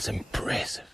That's impressive.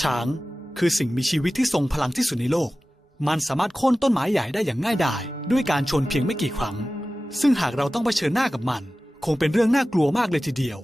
ช้างคือสิ่งมีชีวิตที่ทรงพลังที่สุดในโลก มันสามารถโค่นต้นไม้ใหญ่ได้อย่างง่ายดาย ด้วยการชนเพียงไม่กี่ครั้ง ซึ่งหากเราต้องเผชิญหน้ากับมัน คงเป็นเรื่องน่ากลัวมากเลยทีเดียว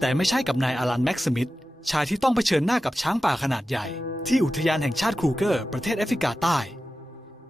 แต่ไม่ใช่กับนายอารันแม็กซ์สมิธชายที่ต้องเผชิญหน้ากับช้างป่าขนาดใหญ่ ที่อุทยานแห่งชาติครูเกอร์ประเทศแอฟริกาใต้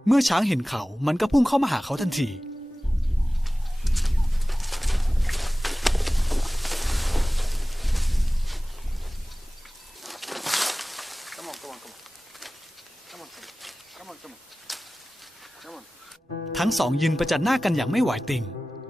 เมื่อช้างเห็นเขา มันก็พุ่งเข้ามาหาเขาทันที Come on, come on, come on. Come on, come on, come on, come on. Come on. ทั้งสองยืนประจันหน้ากันอย่างไม่ไหวติง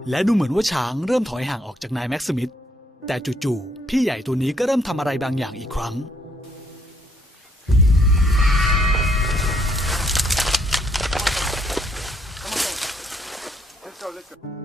และดูเหมือนว่าช้างเริ่มถอยห่างออกจากนายแม็กซ์มิธแต่จู่ๆพี่ใหญ่ตัวนี้ก็เริ่มทำอะไรบางอย่างอีกครั้ง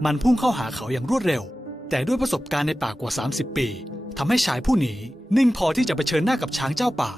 มันพุ่งเข้าหาเขาอย่างรวดเร็ว แต่ด้วยประสบการณ์ในป่ากว่า 30 ปีทำให้ชายผู้นี้นิ่งพอที่จะเผชิญหน้ากับช้างเจ้าป่า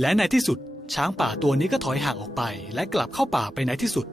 และในที่สุดช้างป่าตัวนี้ก็ถอยห่างออกไป และกลับเข้าป่าไปในที่สุด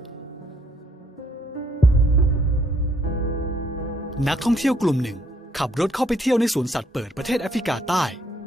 นักท่องเที่ยวกลุ่มหนึ่ง ขับรถเข้าไปเที่ยวในสวนสัตว์เปิดประเทศแอฟริกาใต้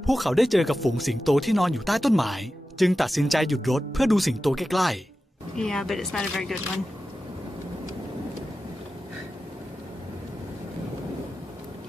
พวกเขาได้เจอกับฝูงสิงโตที่นอนอยู่ใต้ต้นไม้ จึงตัดสินใจหยุดรถเพื่อดูสิงโตใกล้ ๆ Yeah, but it's not a very good one.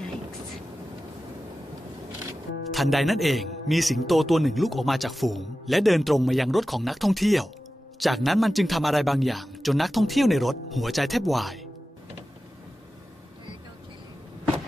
Yikes. ทันใดนั้นเอง มีสิงโตตัวหนึ่งลุกออกมาจากฝูง และเดินตรงมายังรถของนักท่องเที่ยว จากนั้นมันจึงทำอะไรบางอย่าง จนนักท่องเที่ยวในรถหัวใจแทบวาย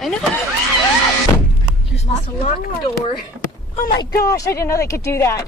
I know. There's lots of locked door. Oh my gosh, I didn't know they could do that.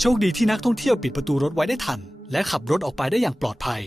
โชคดีที่นักท่องเที่ยวปิดประตูรถไว้ได้ทัน และขับรถออกไปได้อย่างปลอดภัย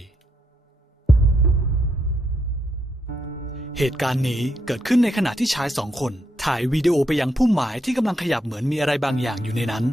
เหตุการณ์นี้เกิดขึ้นในขณะที่ชายสองคน ถ่ายวิดีโอไปยังพุ่มไม้ที่กำลังขยับเหมือนมีอะไรบางอย่างอยู่ในนั้น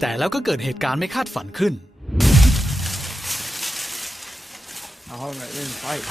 แต่แล้วก็เกิดเหตุการณ์ไม่คาดฝันขึ้น All right, then fight.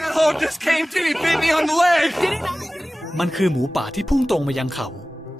That hole just came to me, bit me on the leg. มันคือหมูป่าที่พุ่งตรงมายังเขา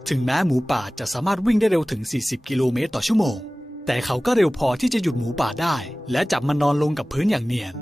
ถึงแม้หมูป่าจะสามารถวิ่งได้เร็วถึง 40 กิโลเมตรต่อชั่วโมง แต่เขาก็เร็วพอที่จะหยุดหมูป่าได้ และจับมันนอนลงกับพื้นอย่างเนียน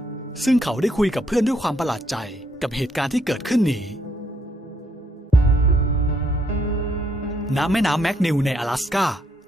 ซึ่งเขาได้คุยกับเพื่อนด้วยความประหลาดใจกับเหตุการณ์ที่เกิดขึ้นนี้ณแม่น้ำแมกนิวใน阿拉สกา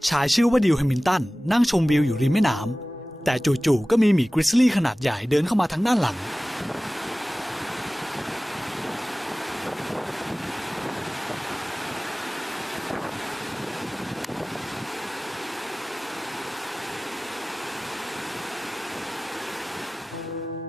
ชายชื่อว่าดิวแฮมิลตันนั่งชมวิวอยู่ริมแม่น้ำแต่จู่ๆก็มีหมีกริซลี่ขนาดใหญ่เดินเข้ามาทางด้านหลัง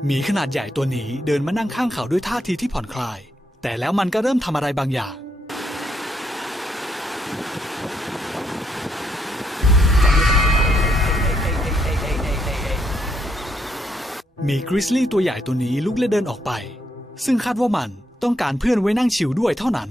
หมีขนาดใหญ่ตัวนี้เดินมานั่งข้างเขาด้วยท่าทีที่ผ่อนคลาย แต่แล้วมันก็เริ่มทำอะไรบางอย่าง มีกริซลี่ตัวใหญ่ตัวนี้ลุกและเดินออกไป ซึ่งคาดว่ามันต้องการเพื่อนไว้นั่งชิลด้วยเท่านั้น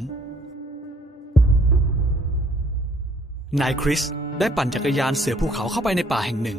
นายคริสได้ปั่นจักรยานเสือภูเขาเข้าไปในป่าแห่งหนึ่ง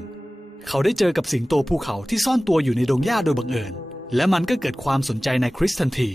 เขาได้เจอกับสิงโตภูเขาที่ซ่อนตัวอยู่ในดงหญ้าโดยบังเอิญ และมันก็เกิดความสนใจในคริสทันที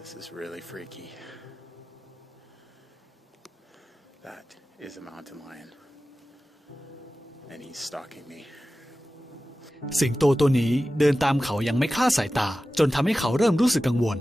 This is really freaky. That is a mountain lion. And he's stalking me. สิงโตตัวนี้เดินตามเขาอย่างไม่คลาดสายตา จนทำให้เขาเริ่มรู้สึกกังวล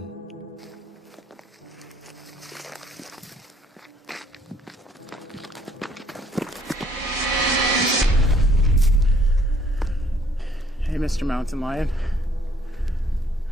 Hey, Mr. Mountain Lion.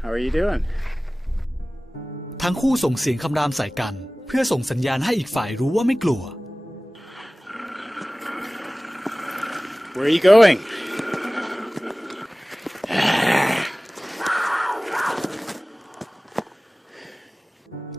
How are you doing? ทั้งคู่ส่งเสียงคำรามใส่กัน เพื่อส่งสัญญาณให้อีกฝ่ายรู้ว่าไม่กลัว Where are you going?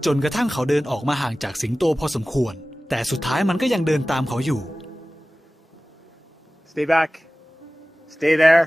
จนกระทั่งเขาเดินออกมาห่างจากสิงโตพอสมควร แต่สุดท้ายมันก็ยังเดินตามเขาอยู่ Stay back. Stay there.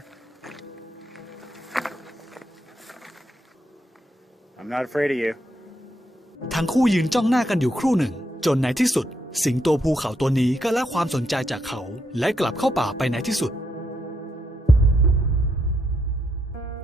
I'm not afraid of you. ทั้งคู่ยืนจ้องหน้ากันอยู่ครู่หนึ่ง จนในที่สุด สิงโตภูเขาตัวนี้ก็ละความสนใจจากเขา และกลับเข้าป่าไปในที่สุด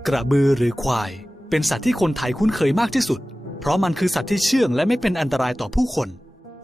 กระบือหรือควาย เป็นสัตว์ที่คนไทยคุ้นเคยมากที่สุด เพราะมันคือสัตว์ที่เชื่องและไม่เป็นอันตรายต่อผู้คน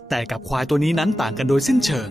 แต่กับควายตัวนี้นั้นต่างกันโดยสิ้นเชิง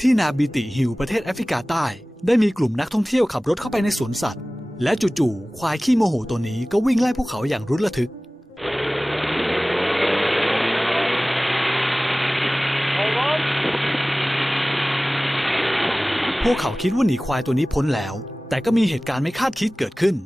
ที่นาบิติฮิลประเทศแอฟริกาใต้ ได้มีกลุ่มนักท่องเที่ยวขับรถเข้าไปในสวนสัตว์ และจู่ๆควายขี้โมโหตัวนี้ก็วิ่งไล่พวกเขาอย่างรุนระทึกพวกเขาคิดว่าหนีควายตัวนี้พ้นแล้ว แต่ก็มีเหตุการณ์ไม่คาดคิดเกิดขึ้น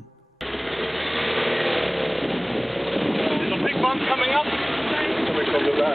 There's a big one coming up. Coming from the back. คว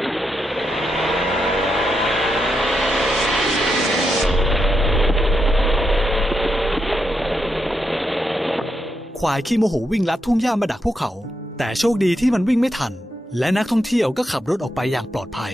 ายขี้โมโหวิ่งลัดทุ่งหญ้ามาดักพวกเขา แต่โชคดีที่มันวิ่งไม่ทัน และนักท่องเที่ยวก็ขับรถออกไปอย่างปลอดภัย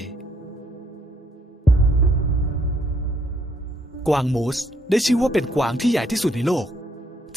กวางมูสได้ชื่อว่าเป็นกวางที่ใหญ่ที่สุดในโลก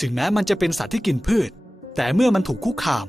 ถึงแม้มันจะเป็นสัตว์ที่กินพืช แต่เมื่อมันถูกคุกคาม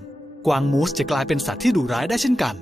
กวางมูสจะกลายเป็นสัตว์ที่ดุร้ายได้เช่นกัน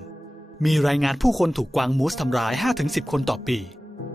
มีรายงานผู้คนถูกกวางมูสทำร้าย 5-10 คนต่อปี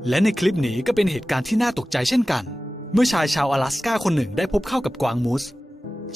และในคลิปนี้ก็เป็นเหตุการณ์ที่น่าตกใจเช่นกัน เมื่อชายชาว阿拉สกาคนหนึ่งได้พบเข้ากับกวางมูส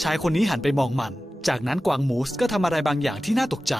ชายคนนี้หันไปมองมัน จากนั้นกวางมูสก็ทำอะไรบางอย่างที่น่าตกใจ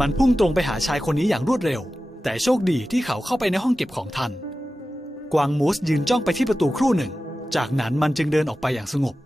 มันพุ่งตรงไปหาชายคนนี้อย่างรวดเร็ว แต่โชคดีที่เขาเข้าไปในห้องเก็บของทัน กวางมูสยืนจ้องไปที่ประตูครู่หนึ่ง จากนั้นมันจึงเดินออกไปอย่างสงบ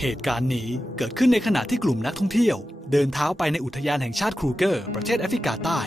เหตุการณ์นี้เกิดขึ้นในขณะที่กลุ่มนักท่องเที่ยว เดินเท้าไปในอุทยานแห่งชาติครูเกอร์ ประเทศแอฟริกาใต้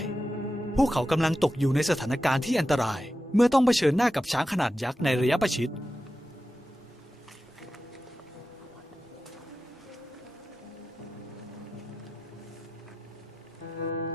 พวกเขากำลังตกอยู่ในสถานการณ์ที่อันตราย เมื่อต้องเผชิญหน้ากับช้างขนาดยักษ์ในระยะประชิด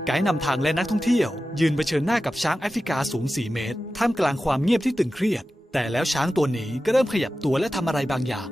ไกด์นำทางและนักท่องเที่ยว ยืนเผชิญหน้ากับช้างแอฟริกาสูง 4 เมตร ท่ามกลางความเงียบที่ตึงเครียด แต่แล้วช้างตัวนี้ก็เริ่มขยับตัวและทำอะไรบางอย่าง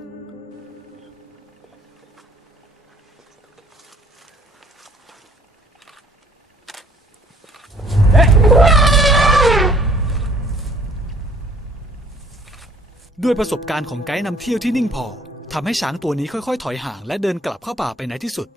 ด้วยประสบการณ์ของไกด์นำเที่ยวที่นิ่งพอทำให้ช้างตัวนี้ค่อยๆ ถอยห่างและเดินกลับเข้าป่าไปในที่สุด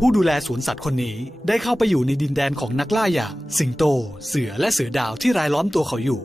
ผู้ดูแลสวนสัตว์คนนี้ได้เข้าไปอยู่ในดินแดนของนักล่าอย่าง สิงโต เสือและเสือดาวที่รายล้อมตัวเขาอยู่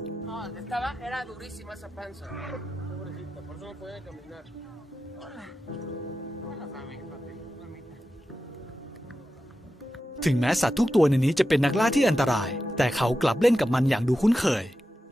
ถึงแม้สัตว์ทุกตัวในนี้จะเป็นนักล่าที่อันตราย แต่เขากลับเล่นกับมันอย่างดูคุ้นเคย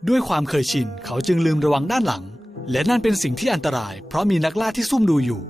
ด้วยความเคยชินเขาจึงลืมระวังด้านหลัง และนั่นเป็นสิ่งที่อันตราย เพราะมีนักล่าที่ซุ่มดูอยู่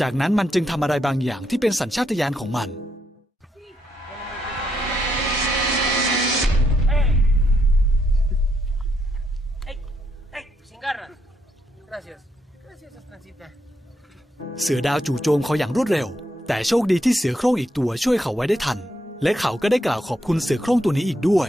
จากนั้นมันจึงทำอะไรบางอย่างที่เป็นสัญชาตญาณของมัน ¡Ey! ¡Ey! Sin garras. Gracias. Gracias, Astrancita. เสือดาวจู่โจมเขาอย่างรวดเร็ว แต่โชคดีที่เสือโคร่งอีกตัวช่วยเขาไว้ได้ทัน และเขาก็ได้กล่าวขอบคุณเสือโคร่งตัวนี้อีกด้วย